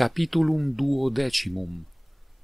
Capitulum duodecimum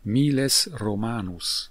Miles Romanus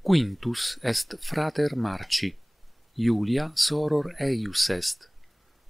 Quintus est frater Marci, Iulia soror eius est,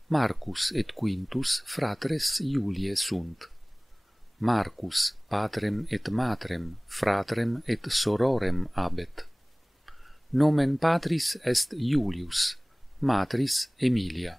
Marcus et Quintus fratres Iulie sunt. Marcus patrem et matrem, fratrem et sororem abet. Nomen patris est Iulius, matris Emilia.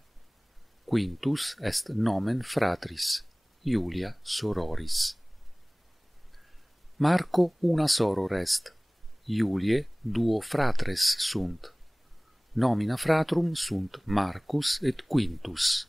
Quintus est nomen fratris, Iulia sororis. Marco una soror est, Iulie duo fratres sunt. Nomina fratrum sunt Marcus et Quintus.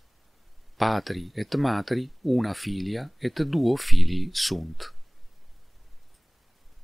Patri et matri una filia et duo filii sunt.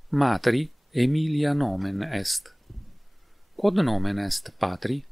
Matri Emilia nomen est. Quod nomen est patri?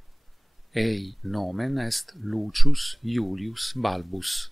Ei nomen est Lucius Iulius Balbus.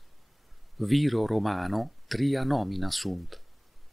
Viro Romano tria nomina sunt.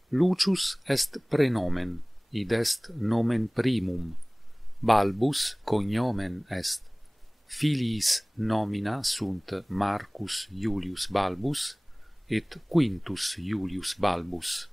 Lucius est prenomen, id est nomen primum. Balbus cognomen est. Filiis nomina sunt Marcus Iulius Balbus et Quintus Iulius Balbus.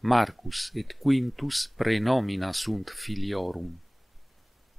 Marcus et Quintus prenomina sunt filiorum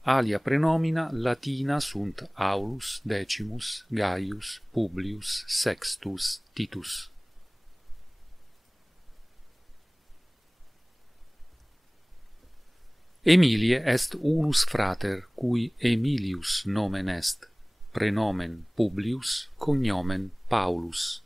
alia prenomina latina sunt Aulus, Decimus, Gaius, Publius, Sextus, Titus. Emilie est unus frater, cui Emilius nomen est, prenomen Publius, cognomen Paulus.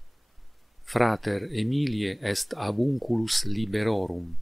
Frater Emilie est avunculus liberorum,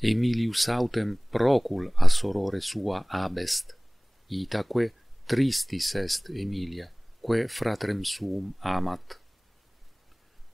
Emilius autem procul a sorore sua abest. Itaque tristis est Emilia, que fratrem suum amat.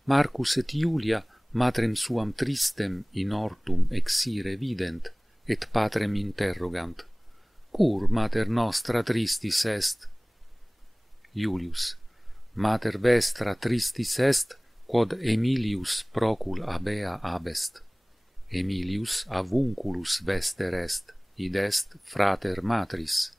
Marcus et Iulia matrem suam tristem in hortum exire vident, et patrem interrogant. Cur mater nostra tristis est? Iulius. Mater vestra tristis est, quod Emilius procul abea abest. Emilius avunculus vester est, id est frater matris.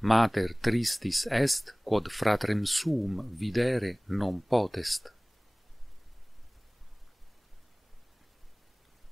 Mater tristis est, quod fratrem suum videre non potest.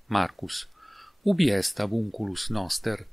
Marcus. Ubi est avunculus noster?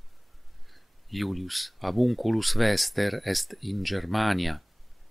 Iulius. Avunculus vester est in Germania.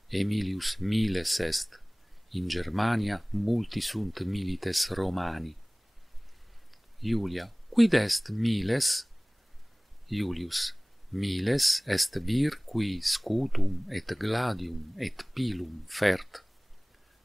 Emilius miles est. In Germania multi sunt milites Romani. Julia. Quid est miles? Julius. Miles est vir qui scutum et gladium et pilum fert.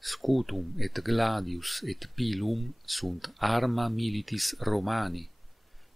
Scutum et gladius et pilum sunt arma militis Romani.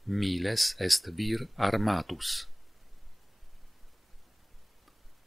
Miles est vir armatus.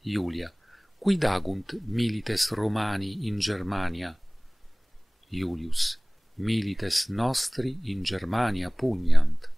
Julia. Quid agunt milites Romani in Germania? Julius milites nostri in Germania pugnant.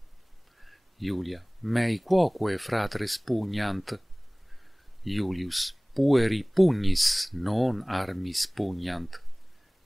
Iulia, mei quoque fratres pugnant. Iulius, pueri pugnis, non armis pugnant.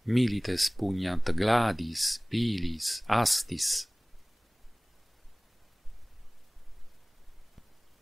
Milites pugnant gladis, pilis, astis.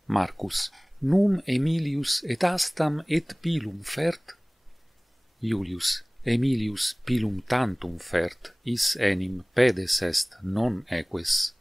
Marcus, num Emilius et astam et pilum fert? Iulius, Emilius pilum tantum fert, is enim pedes est non eques.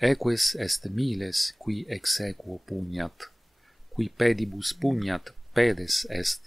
Eques est miles qui ex equo pugnat, qui pedibus pugnat pedes est.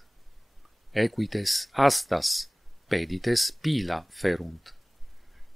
Equites astas, pedites pila ferunt.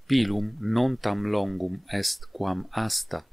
Pilum non tam longum est quam asta,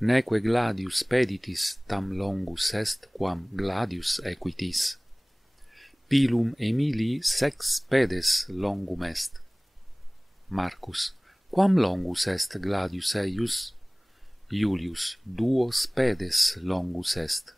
neque gladius peditis tam longus est quam gladius equitis pilum Emilii sex pedes longum est. Marcus, quam longus est gladius eius? Iulius, duos pedes longus est.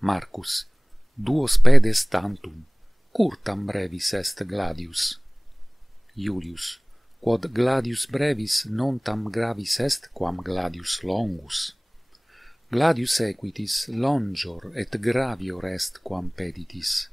Marcus, duos pedes tantum, curtam brevis est gladius. Iulius, quod gladius brevis non tam gravis est quam gladius longus. Gladius equitis longior et gravior est quam peditis.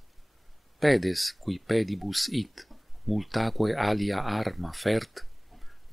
Pedes, qui pedibus it, multaque alia arma fert,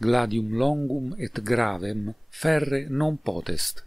gladium longum et gravem ferre non potest.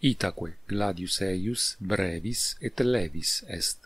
Itaque gladius eius brevis et levis est,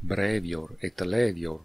brevior et levior,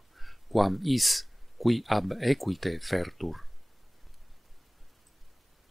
quam is, qui ab equite fertur.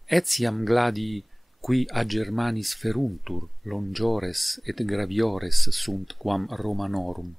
Etiam gladii qui a Germanis feruntur longiores et graviores sunt quam Romanorum,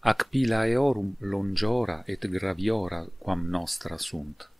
ac Pilaeorum longiora et graviora quam nostra sunt.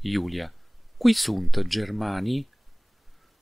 Iulia. Qui sunt Germani?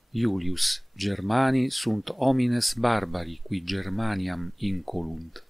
Iulius. Germani sunt homines barbari qui Germaniam incolunt.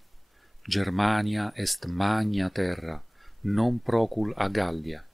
Germania est magna terra, non procul a Gallia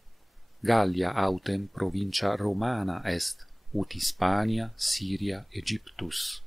Gallia autem provincia Romana est, ut Hispania, Syria, Egyptus.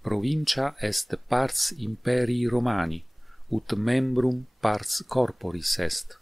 Provincia est pars imperii Romani, ut membrum pars corporis est.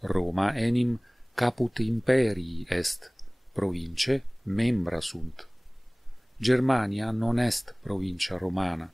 Roma enim caput imperii est, province membra sunt. Germania non est provincia Romana.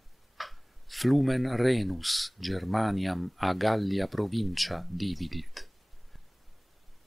Flumen Renus Germaniam a Gallia provincia dividit.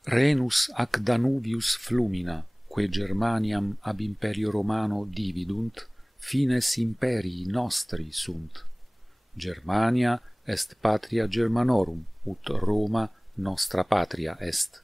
Renus ac Danubius flumina, quae Germaniam ab imperio Romano dividunt, fines imperii nostri sunt. Germania est patria Germanorum, ut Roma nostra patria est.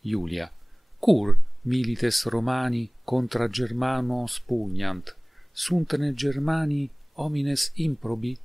Iulia. Cur milites Romani contra Germanos pugnant, suntne Germani homines improbi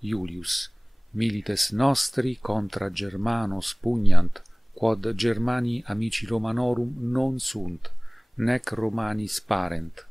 Julius milites nostri contra Germanos pugnant, quod Germani amici Romanorum non sunt, nec Romani sparent.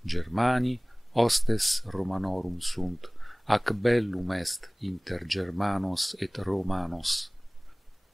Germani hostes Romanorum sunt, ac bellum est inter Germanos et Romanos.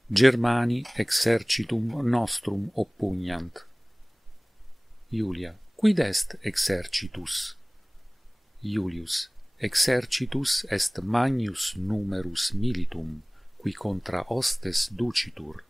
Germani exercitum nostrum oppugnant. Iulia, quid est exercitus? Iulius, exercitus est magnus numerus militum, qui contra hostes ducitur.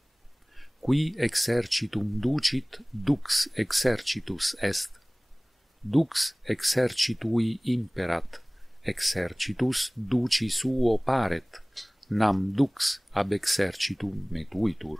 Qui exercitum ducit, dux exercitus est. Dux exercitui imperat, exercitus duci suo paret, nam dux ab exercitum metuitur.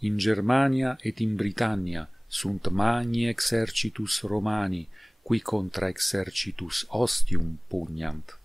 In Germania et in Britannia sunt magni exercitus Romani, qui contra exercitus ostium pugnant.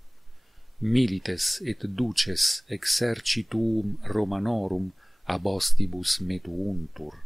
Milites et duces exercitum Romanorum ab ostibus metuuntur.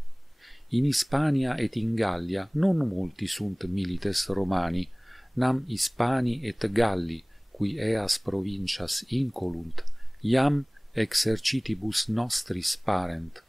In Hispania et in Gallia non multi sunt milites Romani, nam Hispani et Galli, qui eas provincias incolunt, iam exercitibus nostris parent,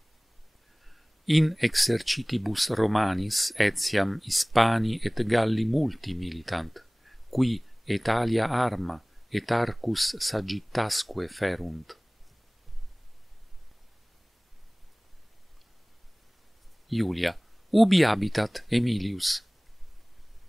in exercitibus Romanis etiam Hispani et Galli multi militant, qui Italia arma et arcus sagittasque ferunt. Iulia. Ubi habitat Emilius?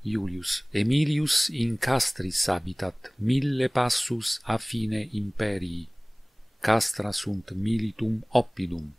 Iulius. Emilius in castris habitat, mille passus a fine imperii. Castra sunt militum oppidum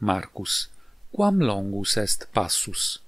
Marcus. Quam longus est passus?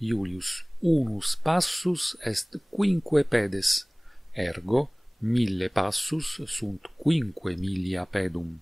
Iulius. Unus passus est quinque pedes. Ergo, mille passus sunt quinque milia pedum.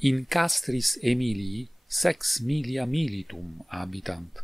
In castris Emilii sex milia militum habitant.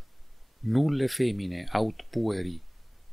Nulle femine aut pueri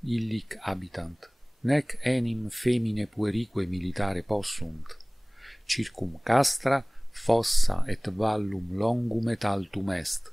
illic habitant, nec enim femine puerique militare possunt. Circum castra fossa et vallum longum et altum est.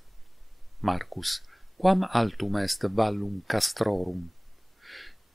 Marcus, quam altum est vallum castrorum?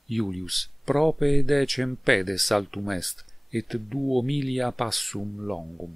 Iulius, prope decem pedes altum est, et duo milia passum longum.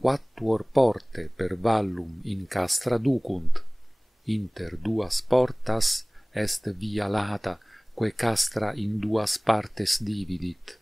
Quattuor porte per vallum in castra ducunt, inter duas portas est via lata, quae castra in duas partes dividit.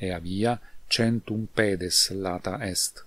Ea via centum pedes lata est.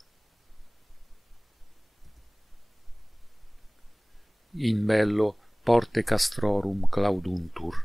In bello porte castrorum clauduntur,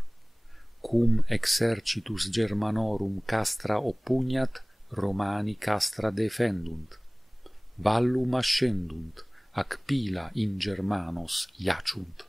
cum exercitus germanorum castra oppugnat, Romani castra defendunt, vallum ascendunt, ac pila in Germanos iacunt.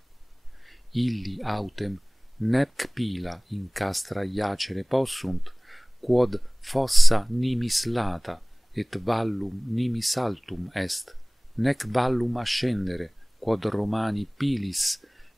Illi autem nec pila in castra iacere possunt, quod fossa nimis lata et vallum nimis altum est. Nec vallum ascendere quod romani pilis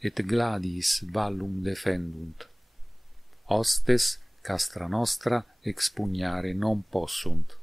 et gladiis vallum defendunt. Hostes castra nostra expugnare non possunt.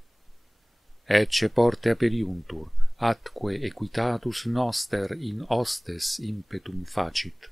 Ecce porte aperiuntur atque equitatus noster in hostes impetum facit.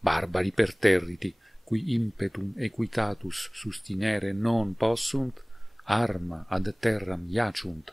Barbari perterriti qui impetum equitatus sustinere non possunt, arma ad terram iacunt,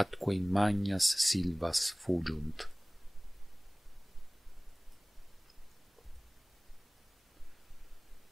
atque in magnas silvas fugiunt.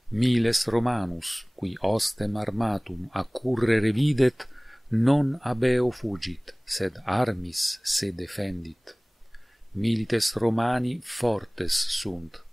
Miles Romanus, qui ostem armatum accurrere videt, non abeo fugit, sed armis se defendit. Milites Romani fortes sunt,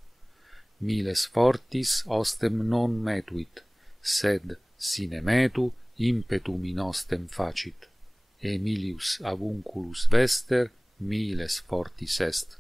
miles fortis ostem non metuit, sed sine metu impetum in ostem facit. Emilius avunculus vester miles fortis est.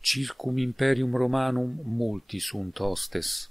Circum imperium Romanum multi sunt hostes,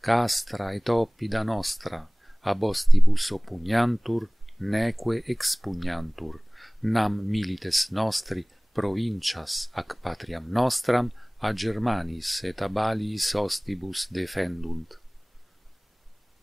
castra et oppida nostra, ab ostibus opugnantur, neque expugnantur, nam milites nostri provincias ac patriam nostram a Germanis et abalis ostibus defendunt.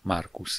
Marcus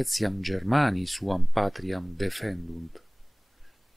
etiam Germani suam patriam defendunt.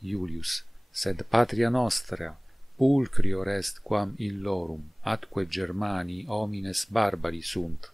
Iulius sed patria nostra pulcrior est quam illorum atque Germani homines barbari sunt.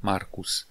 Marcus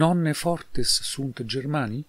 nonne fortes sunt Germani?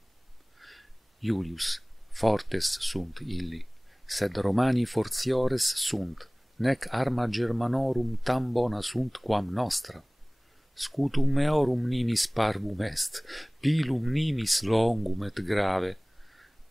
Iulius fortes sunt illi, sed Romani fortiores sunt, nec arma Germanorum tam bona sunt quam nostra. Scutum eorum nimis parvum est, pilum nimis longum et grave,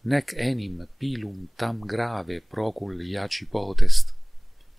nec enim pilum tam grave procul iaci potest.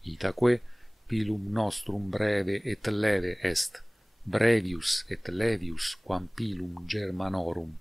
Itaque pilum nostrum breve et leve est, brevius et levius quam pilum Germanorum.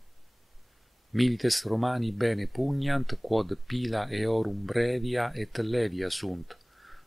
Milites Romani bene pugnant, quod pila eorum brevia et levia sunt,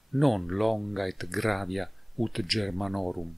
non longa et gravia ut Germanorum.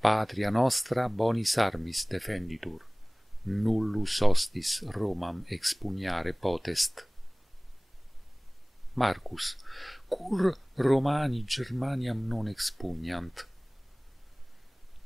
Patria nostra bonis armis defenditur, nullus hostis Romam expugnare potest. Marcus, cur Romani Germaniam non expugnant?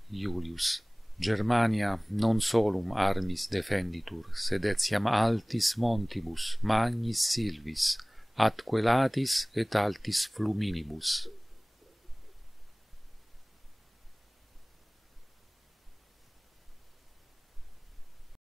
Julius, Germania non solum armis defenditur, sed etiam altis montibus, magnis silvis, atque latis et altis fluminibus.